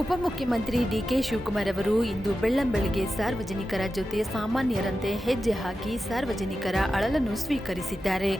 ಉಪಮುಖ್ಯಮಂತ್ರಿ ಡಿಕೆ ಶಿವಕುಮಾರ್ ಅವರು ಇಂದು ಬೆಳ್ಳಂಬೆಳಗ್ಗೆ ಸಾರ್ವಜನಿಕರ ಜೊತೆ ಸಾಮಾನ್ಯರಂತೆ ಹೆಜ್ಜೆ ಹಾಕಿ ಸಾರ್ವಜನಿಕರ ಅಳಲನ್ನು ಸ್ವೀಕರಿಸಿದ್ದಾರೆ.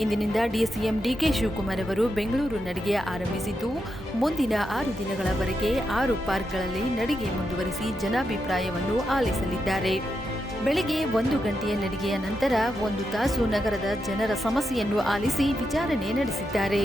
ಇಂದಿನಿಂದ ಡಿಸಿಎಂ ಡಿಕೆ ಶಿವಕುಮಾರ್ ಅವರು ಬೆಂಗಳೂರು ನಡಿಗೆ ಆರಂಭಿಸಿದ್ದು, ಮುಂದಿನ ಆರು ದಿನಗಳವರೆಗೆ ಆರು ಪಾರ್ಕ್ಗಳಲ್ಲಿ ನಡಿಗೆ ಮುಂದುವರಿಸಿ ಜನಾಭಿಪ್ರಾಯವನ್ನು ಆಲಿಸಲಿದ್ದಾರೆ. ಬೆಳಿಗ್ಗೆ ಒಂದು ಗಂಟೆಯ ನಡಿಗೆಯ ನಂತರ ಒಂದು ತಾಸು ನಗರದ ಜನರ ಸಮಸ್ಯೆಯನ್ನು ಆಲಿಸಿ ವಿಚಾರಣೆ ನಡೆಸಿದ್ದಾರೆ.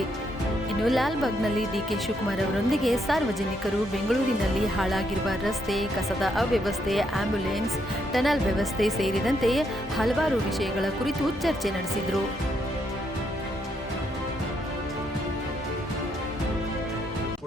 ಇನ್ನು ಲಾಲ್ಬಾಗ್ನಲ್ಲಿ ಡಿಕೆ ಶಿವಕುಮಾರ್ ಅವರೊಂದಿಗೆ ಸಾರ್ವಜನಿಕರು ಬೆಂಗಳೂರಿನಲ್ಲಿ ಹಾಳಾಗಿರುವ ರಸ್ತೆ, ಕಸದ ಅವ್ಯವಸ್ಥೆ, ಆಂಬ್ಯುಲೆನ್ಸ್, ಟನಲ್ ವ್ಯವಸ್ಥೆ ಸೇರಿದಂತೆ ಹಲವಾರು ವಿಷಯಗಳ ಕುರಿತು ಚರ್ಚೆ ನಡೆಸಿದರು.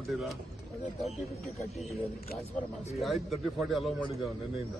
ಕೊಟ್ಟಿಲ್ಲ ತರ್ಟಿ ಫಿಫ್ಟಿ ಕಟ್ಟಿದ್ದೀವಿ ಅದನ್ನ ಟ್ರಾನ್ಸ್ಫರ್ ಮಾಡಿಸಿ ಈಗ ಆಯ್ತು ತರ್ಟಿ ಫಾರ್ಟಿ ಅಲೋ ಮಾಡಿದ್ದೇವೆ ನಿನ್ನೆಯಿಂದ?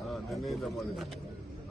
ಹಾಂ ನಿನ್ನೆಯಿಂದ ಮಾಡಿದ್ದೆ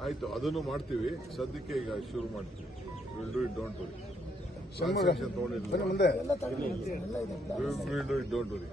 ಆಯ್ತು ಅದನ್ನು ಮಾಡ್ತೀವಿ. ಸದ್ಯಕ್ಕೆ ಈಗ ಶುರು ಮಾಡ್ತೀವಿ. Will do it don't worry transaction ತಗೊಂಡಿಲ್ಲ will do it don't worry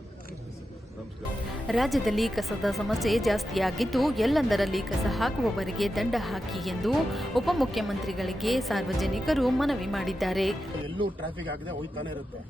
ರಾಜ್ಯದಲ್ಲಿ ಕಸದ ಸಮಸ್ಯೆ ಜಾಸ್ತಿಯಾಗಿದ್ದು ಎಲ್ಲೆಂದರಲ್ಲಿ ಕಸ ಹಾಕುವವರಿಗೆ ದಂಡ ಹಾಕಿ ಎಂದು ಉಪಮುಖ್ಯಮಂತ್ರಿಗಳಿಗೆ ಸಾರ್ವಜನಿಕರು ಮನವಿ ಮಾಡಿದ್ದಾರೆ. ಎಲ್ಲೂ ಟ್ರಾಫಿಕ್ ಆಗದೆ ಹೋಯ್ತಾನೆ ಇರುತ್ತೆ.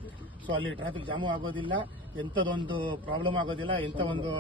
ಸೊ ಅಲ್ಲಿ ಟ್ರಾಫಿಕ್ ಜಾಮು ಆಗೋದಿಲ್ಲ, ಎಂಥದೊಂದು ಪ್ರಾಬ್ಲಮ್ ಆಗೋದಿಲ್ಲ, ಎಂಥ ಒಂದು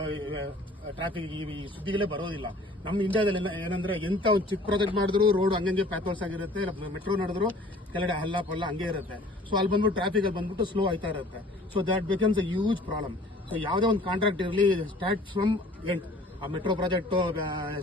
ಟ್ರಾಫಿಕ್ ಈ ಸುದ್ದಿಗಳೇ ಬರೋದಿಲ್ಲ. ನಮ್ಮ ಇಂಡಿಯಾದಲ್ಲಿ ಏನಂದ್ರೆ ಎಂಥ ಒಂದು ಚಿಕ್ಕ ಪ್ರಾಜೆಕ್ಟ್ ಮಾಡಿದ್ರು ರೋಡ್ ಹಂಗಂಗೆ ಪ್ಯಾಥೋಲ್ಸ್ ಆಗಿರುತ್ತೆ ಮೆಟ್ರೋ ನಡೆದ್ರು, ಕೆಳಗಡೆ ಹಲ್ಲ ಪಲ್ಲ ಹಂಗೆ ಇರುತ್ತೆ. ಸೊ ಅಲ್ಲಿ ಬಂದ್ಬಿಟ್ಟು ಟ್ರಾಫಿಕ್ ಅಲ್ಲಿ ಬಂದ್ಬಿಟ್ಟು ಸ್ಲೋ ಆಯ್ತಾ ಇರುತ್ತೆ. So that becomes a huge problem so ಯಾವುದೇ ಒಂದು ಕಾಂಟ್ರಾಕ್ಟ್ ಇರಲಿ ಸ್ಟಾರ್ಟ್ ಫ್ರಮ್ ಎಂಡ್ ಆ ಮೆಟ್ರೋ ಪ್ರಾಜೆಕ್ಟ್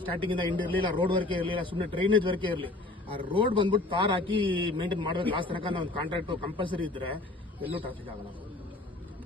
ಸ್ಟಾರ್ಟಿಂಗ್ ಇಂದ ಎಂಡ್ ಇರಲಿಲ್ಲ ರೋಡ್ ವರ್ಕೇ ಇರಲಿಲ್ಲ ಸುಮ್ಮನೆ ಡ್ರೈನೇಜ್ ವರ್ಕೇ ಇರಲಿ ಆ ರೋಡ್ ಬಂದ್ಬಿಟ್ಟು ತಾರ್ ಹಾಕಿ ಮೇಂಟೈನ್ ಮಾಡಬೇಕು. ಲಾಸ್ಟ್ ತನಕ ಒಂದು ಕಾಂಟ್ರಾಕ್ಟ್ ಕಂಪಲ್ಸರಿ ಇದ್ರೆ ಎಲ್ಲೂ ಟ್ರಾಫಿಕ್ ಆಗಲ್ಲ.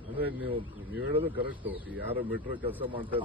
ಅಂದ್ರೆ ನೀವು ನೀವು ಹೇಳೋದು ಕರೆಕ್ಟ್ ಯಾರು ಮೆಟ್ರೋ ಕೆಲಸ ಮಾಡ್ತಾ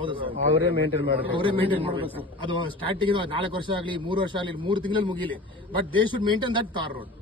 ಅವರೇ ಮೇಂಟೈನ್ ಮಾಡಬೇಕು. ಅವರೇ ಮೇಂಟೈನ್ ಮಾಡಬೇಕು ಅದು ಸ್ಟಾರ್ಟಿಂಗ್ ನಾಲ್ಕು ವರ್ಷ ಆಗಲಿ ಮೂರು ವರ್ಷ ಆಗಲಿ ಮೂರು ತಿಂಗಳಲ್ಲಿ ಮುಗಿಲಿ. But they should maintain that tar road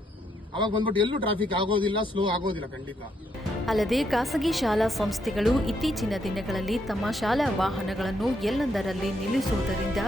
ಅವಾಗ ಬಂದ್ಬಿಟ್ಟು ಎಲ್ಲೂ ಟ್ರಾಫಿಕ್ ಆಗೋದಿಲ್ಲ ಸ್ಲೋ ಆಗೋದಿಲ್ಲ ಖಂಡಿತ. ಅಲ್ಲದೆ ಖಾಸಗಿ ಶಾಲಾ ಸಂಸ್ಥೆಗಳು ಇತ್ತೀಚಿನ ದಿನಗಳಲ್ಲಿ ತಮ್ಮ ಶಾಲಾ ವಾಹನಗಳನ್ನು ಎಲ್ಲೆಂದರಲ್ಲಿ ನಿಲ್ಲಿಸುವುದರಿಂದ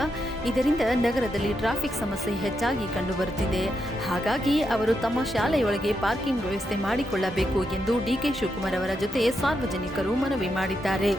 ಇದರಿಂದ ನಗರದಲ್ಲಿ ಟ್ರಾಫಿಕ್ ಸಮಸ್ಯೆ ಹೆಚ್ಚಾಗಿ ಕಂಡುಬರುತ್ತಿದೆ. ಹಾಗಾಗಿ ಅವರು ತಮ್ಮ ಶಾಲೆಯೊಳಗೆ ಪಾರ್ಕಿಂಗ್ ವ್ಯವಸ್ಥೆ ಮಾಡಿಕೊಳ್ಳಬೇಕು ಎಂದು ಡಿಕೆ ಶಿವಕುಮಾರ್ ಅವರ ಜೊತೆ ಸಾರ್ವಜನಿಕರು ಮನವಿ ಮಾಡಿದ್ದಾರೆ.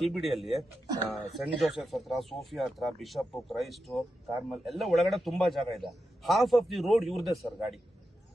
ಸಿಬಿಡಿಯಲ್ಲಿ ಸೆಂಟ್ ಜೋಸೆಫ್ ಹತ್ರ, ಸೋಫಿಯಾ ಹತ್ರ, ಬಿಷಪ್, ಕ್ರೈಸ್ಟ್, ಕಾರ್ಮಲ್ ಎಲ್ಲ ಒಳಗಡೆ ತುಂಬಾ ಜಾಗ ಇದೆ. ಹಾಫ್ ಆಫ್ ದಿ ರೋಡ್ ಇವ್ರದೇ ಸರ್ ಗಾಡಿ.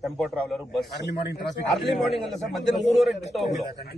Tempo traveller bus early morning traffic early morning ಅಲ್ಲ ಸರ್ ಮಧ್ಯಾಹ್ನ ಮೂರುವರೆ ಬಿಟ್ಟು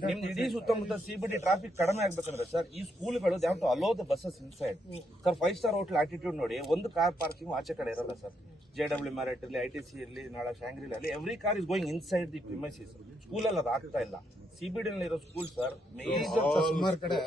ನಿಮ್ದು ಇಡೀ ಸುತ್ತಮುತ್ತ ಸಿಬಿಡಿ ಟ್ರಾಫಿಕ್ ಕಡಿಮೆ ಆಗ್ಬೇಕಂದ್ರೆ ಸರ್ ಈ ಸ್ಕೂಲ್ಗಳು ಯಾವ to allow the buses inside sir five star hotel attitude ನೋಡಿ ಒಂದು ಕಾರ್ ಪಾರ್ಕಿಂಗ್ ಆಚೆ ಕಡೆ ಇರಲ್ಲ ಸರ್ ಜೆ ಡಬ್ಲ್ಯೂ ಮ್ಯಾರೆಟ್ ಇರಲಿ ಐ ಟಿ ಸಿ ಇರಲಿ ನಾಳೆ ಶಾಂಗ್ರಿಲ್ ಅಲ್ಲಿ every car is going inside the premises ಸ್ಕೂಲಲ್ಲಿ ಅದು ಆಗ್ತಾ ಇಲ್ಲ. ಸಿಬಿಡಿ ಇರೋ ಸ್ಕೂಲ್ ಸರ್ ಮೇಜರ್ ಕಡೆ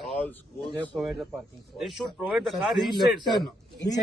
they should provide the car in inside sir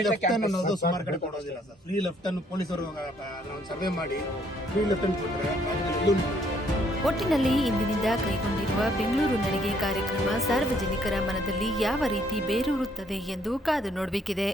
left ಅನ್ನೋದು ಸುಮಾರು ಕಡೆ ಕೊಡೋದಿಲ್ಲ ಸರ್. ಫ್ರೀ ಲೆಫ್ಟ್ ಅನ್ನು ಪೊಲೀಸರು ಸರ್ವೆ ಮಾಡಿ. ಫ್ರೀ ಲೆಫ್ಟ್ ಅನ್ನು ಕೊಟ್ಟರೆ ಒಟ್ಟಿನಲ್ಲಿ ಇಂದಿನಿಂದ ಕೈಗೊಂಡಿರುವ ಬೆಂಗಳೂರು ನಡಿಗೆ ಕಾರ್ಯಕ್ರಮ ಸಾರ್ವಜನಿಕರ ಮನದಲ್ಲಿ ಯಾವ ರೀತಿ ಬೇರೂರುತ್ತದೆ ಎಂದು ಕಾದು ನೋಡಬೇಕಿದೆ.